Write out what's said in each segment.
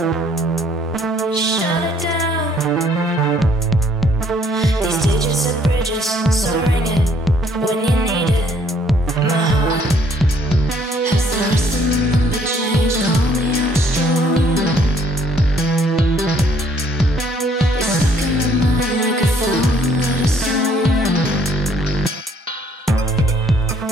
Bye.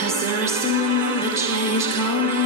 Has the rest of my number changed? Call me.